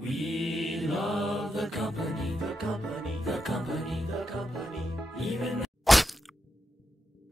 We love the company, the company, the company, the company. Even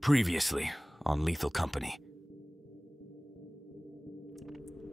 Previously on Lethal Company.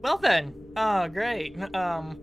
Well then, oh great. Um,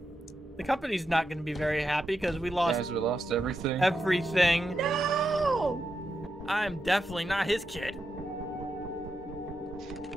the company's not going to be very happy because we lost Guys, we lost everything. everything. No! I'm definitely not his kid.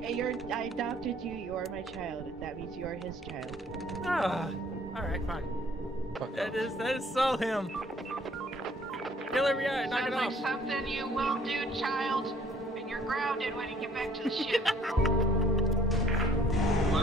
Hey, you're, I adopted you. You're my child. That means you're his child. Ah, all right, fine. Fuck That off. is that is so him. Kill every eye, knock it Sounds like something you will do, child. And you're grounded when you get back to the ship.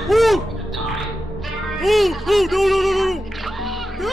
Woo! There Ooh, is- ooh, no, no, no, no,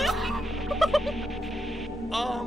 no. um,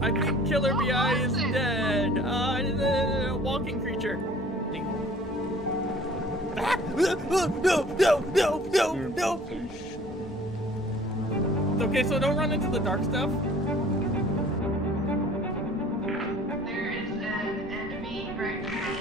I think Killer Vi is it? dead. Uh, it is a walking creature. Ah! No, no, no, no, no, no. Okay, so don't run into the dark stuff. There is an enemy right behind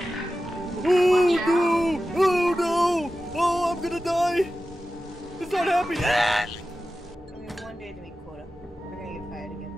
Oh no! Oh no! Oh, I'm gonna die! It's not happy. Ah! I mean, one day to meet quota. We're gonna get fired again.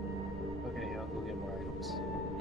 Okay, I'll go get more items.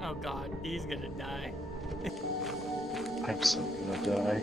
Oh god, he's gonna die. I'm so gonna die.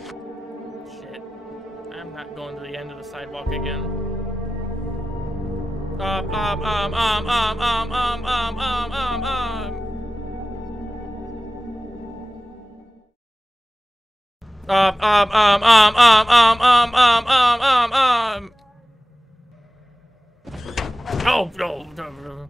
Not going to the end of the sidewalk again. Um, um, um, um, um, um, um, um, um, um, um. Um, um, um, um, um, um, um, um, um, um, um. Oh, no, no, no.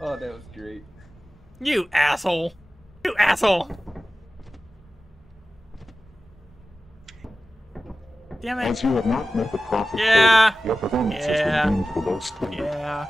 Oh, that was great. You asshole. You asshole. Damn it. As you have not met the profit Yeah. quota, your performance Yeah. has remained below standard. Yeah.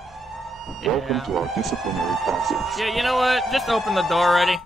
Welcome Yeah. to our disciplinary process. Yeah, you know what? Just open the door already.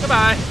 Goodbye.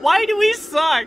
Why do we suck?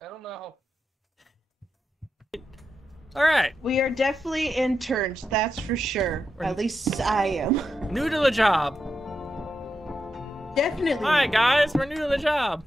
I don't know. Alright, We are definitely interns, that's for sure. We're- At least I am. new to the job. Definitely. Alright, guys, we're new to the job.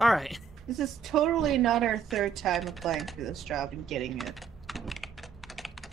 Alright. This is totally not our third time applying for this job and getting it.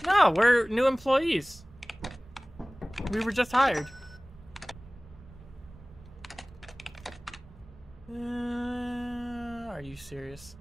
No, we're new employees. We were just hired. Uh, are you serious?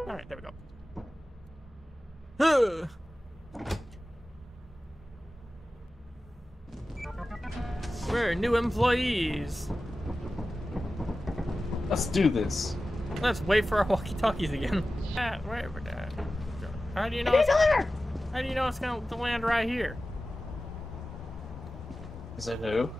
Alright, there we go. Huh. We're new employees. Let's do this. Let's wait for our walkie-talkies again. Ah, where we're. How do you know? Hey, It's, deliver! how do you know it's gonna to land right here? Yes, I know.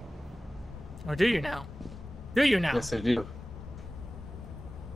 Or do you now? Do you now? Yes, I do.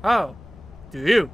Oh, do you?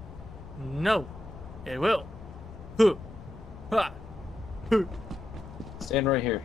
No, it will. Huh. Ha. Stand right here.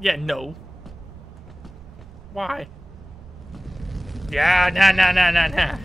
Yeah, no. Why? Yeah, nah, nah, nah, nah, nah.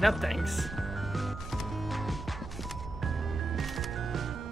no thanks.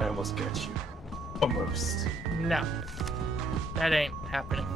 I almost got you. Almost. No. That ain't happening.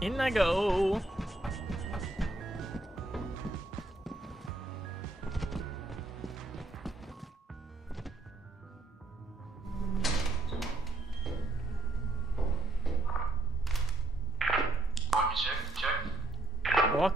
In I go.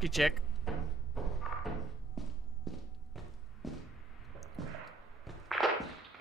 Walkie check.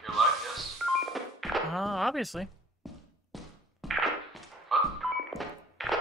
Your life, yes? Uh, obviously. What?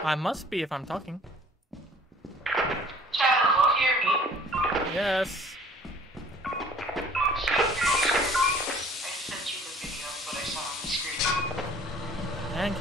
I must be if I'm talking. Child, you hear me? Yes. I sent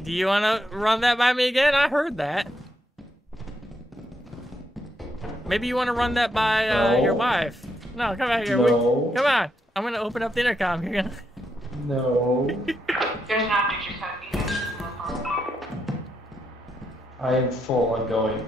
Do, do you want to run that by me again? I heard that. Maybe you want to run that by uh, your wife. No, come back here. We- Come on. I'm gonna open up the intercom. You're gonna. No. There's an object you're. I am full. I'm going.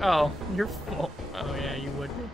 Oh, you're full. Oh yeah, you would be.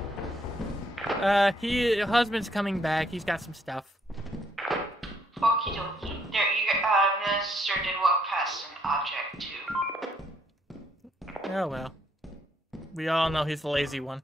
Uh, he husband's coming back. He's got some stuff. Okie dokie. There, you, uh, Minister did walk past an object too. Oh well. We all know he's the lazy one.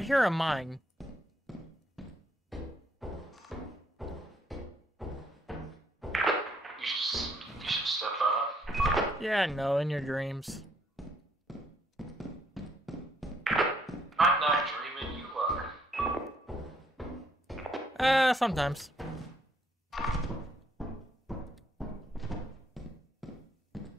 I hear a mine. You should, you should step out. Yeah, no, in your dreams. I'm not dreaming, you are. Uh, sometimes.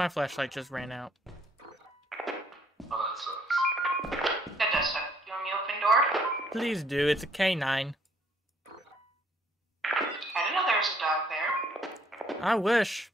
My flashlight just ran out. Oh, that sucks. That does suck. You want me open door? Please do. It's a K9. I didn't know there was a dog there. I wish.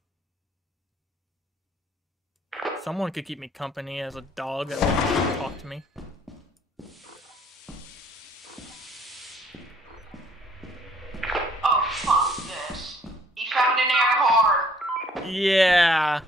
Someone could keep me company as a dog that would talk to me.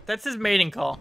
That's his mating call.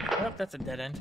Oh, that's a dead end.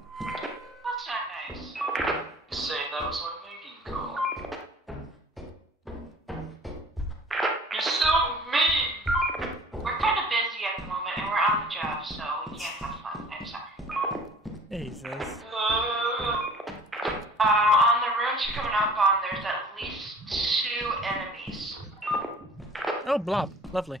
Lovely.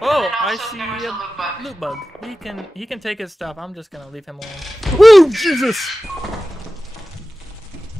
Oh, I see a a loot bug. loot bug. He can he can take his stuff. I'm just gonna leave him alone. Woo, Jesus!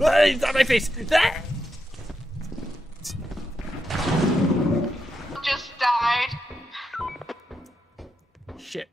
Ah, he's on my face. Ah! Just died. Shit.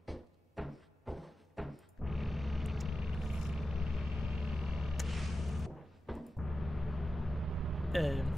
Um,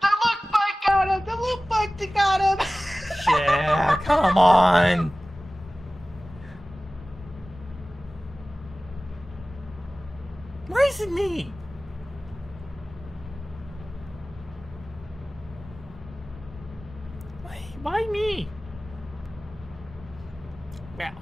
The loot bug got him. The loot bug got him. yeah, come on. Why is it me? Why, why me? Well,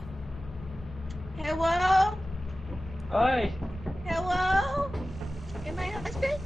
Hello? Hi. Hello? Am my husband?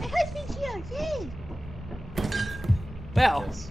My husband's here, yay! well, Yes.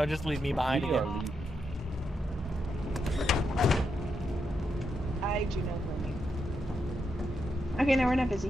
Yeah, you know, just leave me behind We again. leaving. I do know who you. Okay, now we're not busy.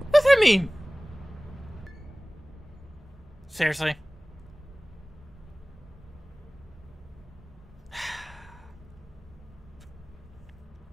What does that mean? Seriously?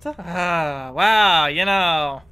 Ah, wow, you know,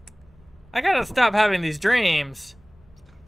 I gotta stop having these dreams.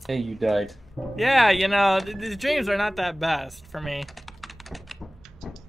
Hey, you died. Yeah, you know, th- these dreams are not that best for me.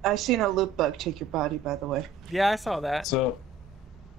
I seen a loot bug take your body, by the way. Yeah, I saw that. So,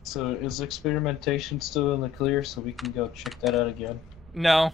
so is experimentation still in the clear? So we can go check that out again. No.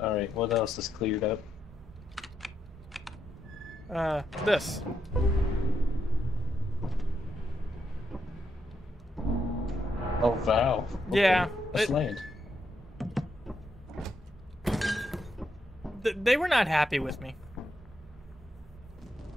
All right. What else is cleared up? Uh, this. Oh, Val. Yeah, Let's it- land. Th- they were not happy with me.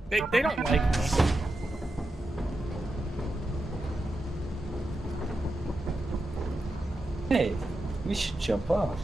They, they don't like me. Hey, we should jump off.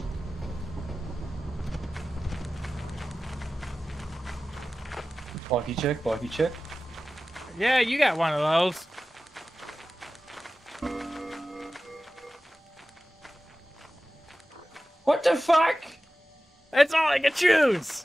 Walkie check, walkie check. Yeah, you got one of those. What the fuck? That's all I can choose.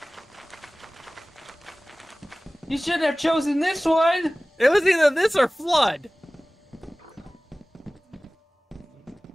You shouldn't have chosen this one. It was either this or flood.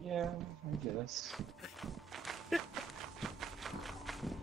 Yeah, I guess. And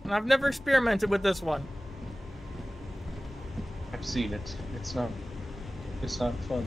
I've never experimented with this one. I've seen it. It's not. It's not fun.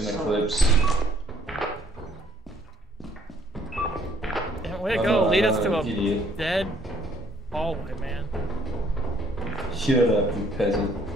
It's an eclipse. Damn, way to go. Uh, lead us to a idiot. dead hallway, man. Shut up, you peasant.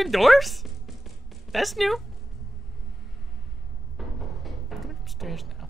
Open doors? That's new. Upstairs now.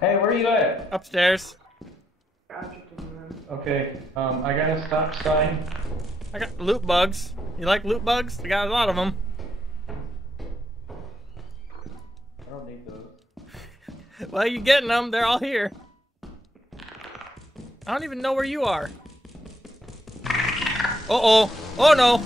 Hey, where are you at? Upstairs. Okay, um, I got a stop sign. I got loot bugs. You like loot bugs? I got a lot of them. I don't need those. Well, you getting them? They're all here. I don't even know where you are. Uh oh. Oh no.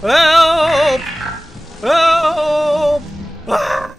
Help! Help! Ah!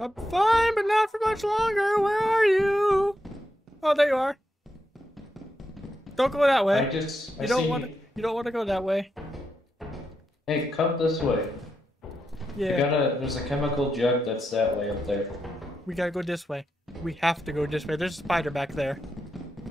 I'm fine, but not for much longer. Where are you? Oh, there you are. Don't go that way. I just. I you don't see- want to. You don't want to go that way. Hey, come this way. Yeah. Gotta. There's a chemical jug that's that way up there. We gotta go this way. We have to go this way. There's a spider back there.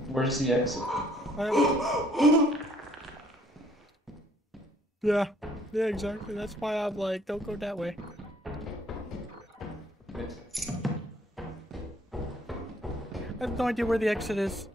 Where's the exit? I- yeah. Yeah, exactly. That's why I'm like, don't go that way. No idea where the exit is.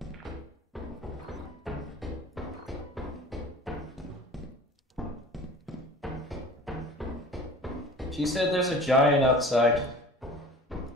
She said there's a giant outside.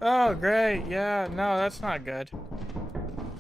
Oh, great. Yeah, no, that's not good.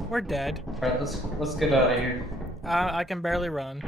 We're dead. Alright, let's let's get out of here. Uh, I can barely run.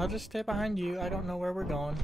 I'll just stay behind you. I don't know where we're going.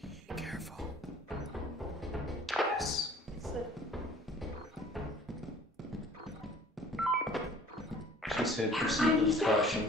Be careful. Yes. She said proceed with caution.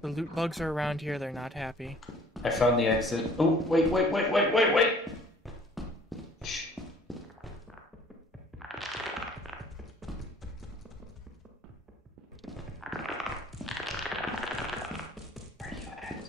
The loot bugs are around here. They're not happy. I found the exit. Oh, wait, wait, wait, wait, wait, wait! Where you at?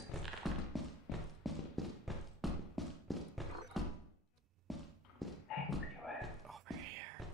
Hey, where you at? Over here.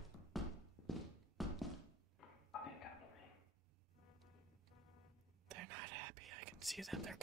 They're not happy. I can see them. They're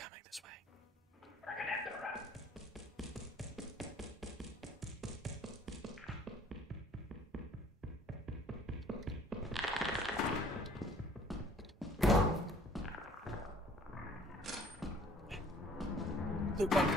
Bug.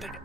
Take it.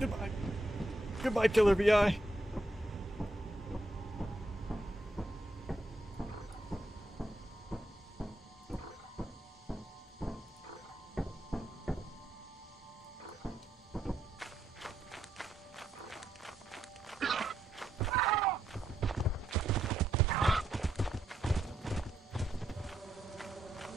Goodbye. Goodbye, Killer VI.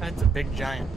That's a big giant.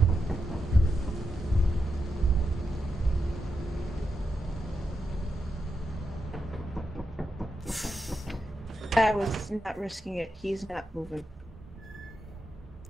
I was not risking it. He's not moving.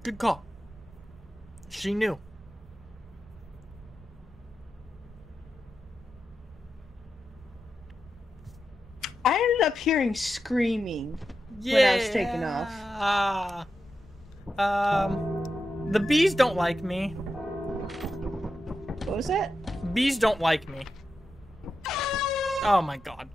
Good call. She knew. I ended up hearing screaming. When I was taking off. off. Um, the bees don't like me. What was that? Bees don't like me. Oh my god.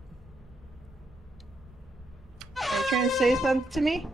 Are you trying to say something to me?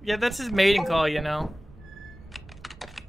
Yeah, that's his mating call, you know.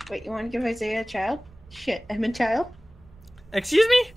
Wait, you want to give Isaiah a child? Shit, I'm a child? Excuse me?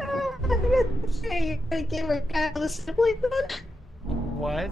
Ah, I meant to say you're gonna give a child a sibling then? What?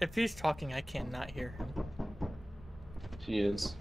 If he's talking, I cannot hear him. She is.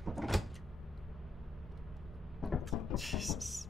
Jesus.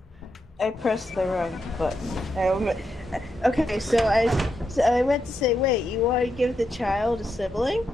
I pressed the wrong button. I, okay, so I, so I meant to say, wait, you want to give the child a sibling?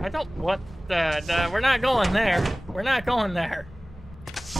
I don't what the, the we're not going there. We're not going there.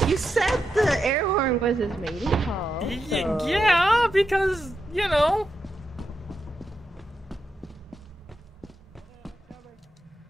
You said the air horn was his mating call. Y- so- Yeah, because, you know.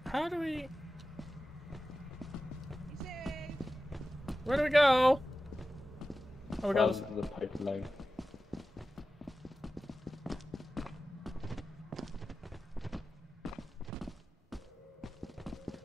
How do we Where do we go? Oh, we go this Follow the pipeline.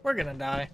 We're gonna die.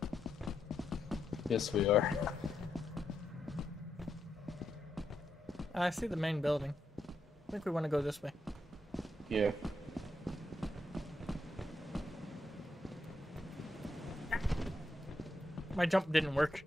Yes, we are. I see the main building. I think we want to go this way. Yeah. My jump didn't work.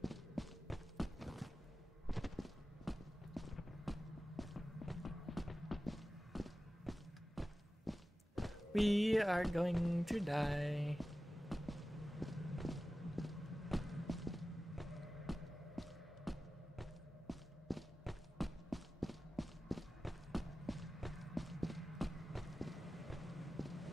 We are going to die.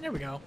There we go.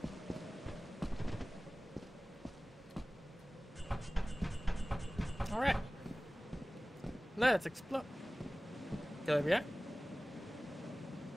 Alright. Let's explode. Did I react?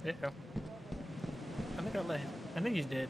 Yeah. I think I let him. I think he's dead.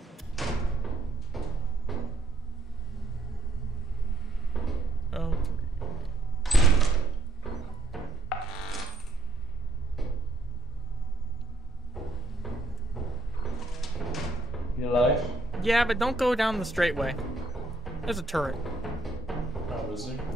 Oh. You alive? Yeah, but don't go down the straight way. There's a turret.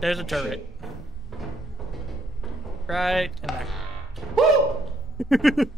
Is there? There's a turret. Right in there.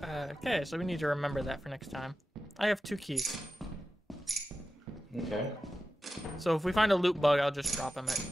Uh, okay, so we need to remember that for next time. I have two keys. Okay. So if we find a loot bug, I'll just drop him it.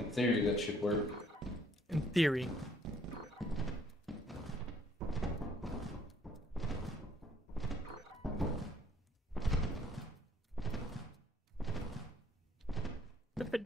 In theory, that should work. In theory.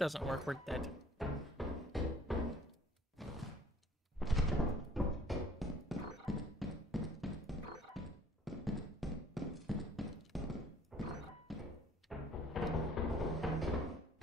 Doesn't work, we're dead.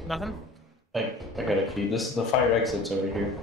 Nothing? I, I got a key. This is the fire exits over here.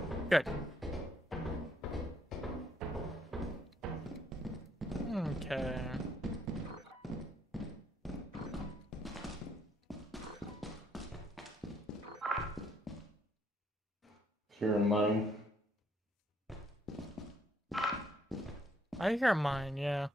I hear a mine, yeah.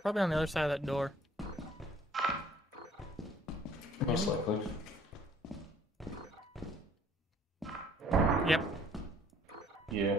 Probably on the other side of that door. Most likely. Yep. Yeah.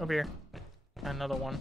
Over here. Another one.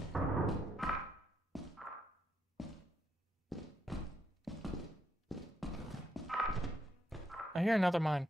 I hear another mine.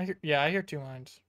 I hear, yeah, I hear two mines.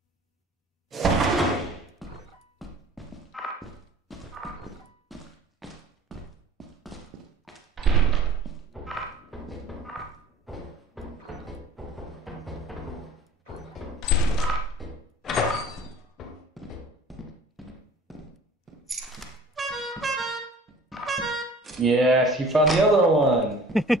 Yes, you found the other one.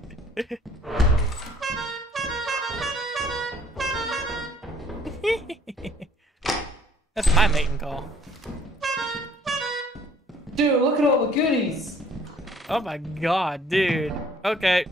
That's my mating call. Dude, look at all the goodies. Oh my god, dude. Okay,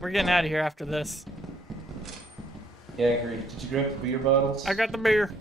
we're getting out of here after this. Yeah, I agree. Did you grab the beer bottles? I got the beer.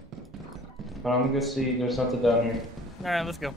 I'm gonna go see. There's something down here. Alright, let's go.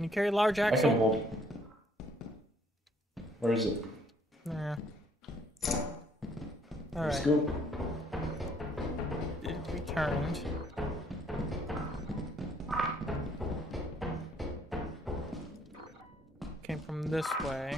Can you carry a large I can hold. Where is it? Yeah. Let's Alright, go. it returned. Came from this way.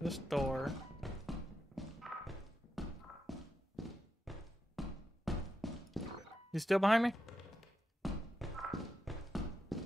This door. You still behind me?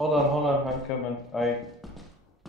Hold on, hold on. I'm coming. I.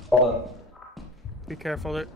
Hold on. Be careful there.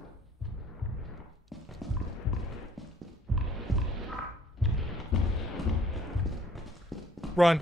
Run.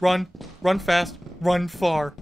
Run. Run fast. Run far.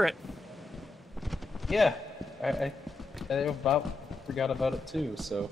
Turret. Yeah, I, I, I about forgot about it too. So,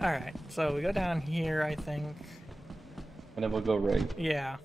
Alright, so we go down here, I think. and then we'll go right. Yeah.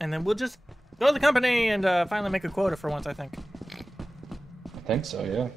And then we'll just go to the company and uh, finally make a quota for once, I think. I think so. Yeah.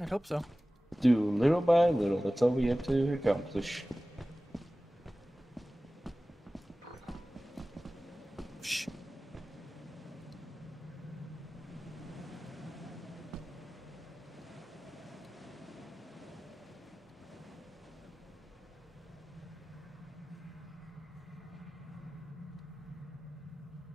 I'd hope so. Do little by little. That's all we have to accomplish.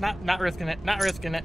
Not not risking it. Not risking it.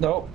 Nope.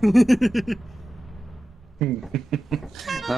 that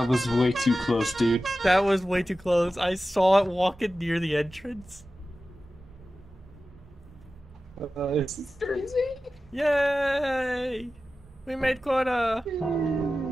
was way too close, dude. That was way too close. I saw it walking near the entrance. Uh, this is crazy. Yay! We made quota.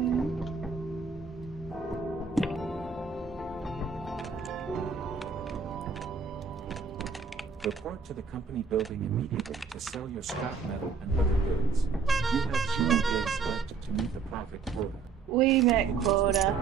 Report to the company building immediately to sell your scrap metal and other goods. You have zero days left to meet the profit quota. We met quota.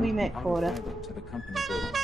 We met quota. To the company building.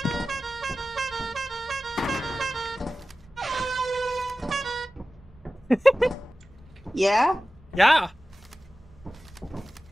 Yeah? Yeah.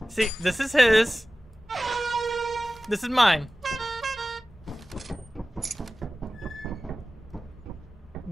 See, this is his. This is mine.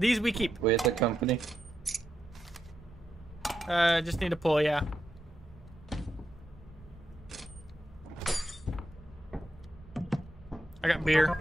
These we keep. We at the company. Uh, just need to pull, yeah. I got beer.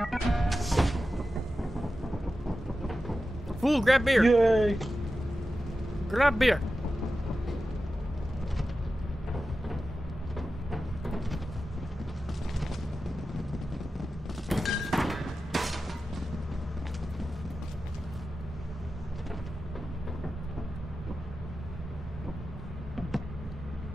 Fool, grab beer. Yay! Grab beer.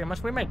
See how much we make.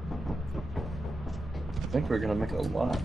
I think we're gonna make a lot.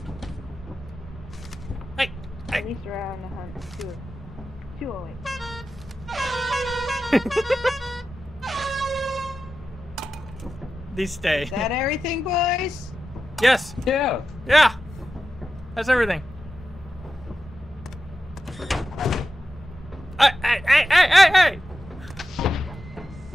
Hey, At least around a hundred. Two. Oh, two oh eight. these stay. Is that everything, boys? yes. Yeah. Yeah. That's everything. Hey, hey, hey, hey, hey, hey!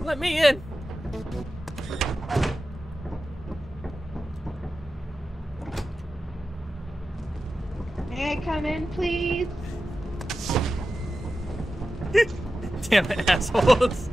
Let me in. May I come in, please? Damn it, assholes.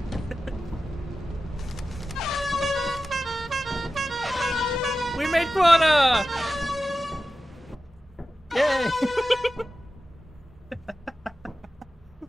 we made quota! Yay!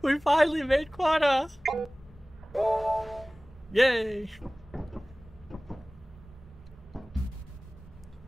we finally made quota! Yay!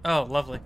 Oh, lovely.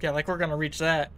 Yeah, like we're gonna reach that.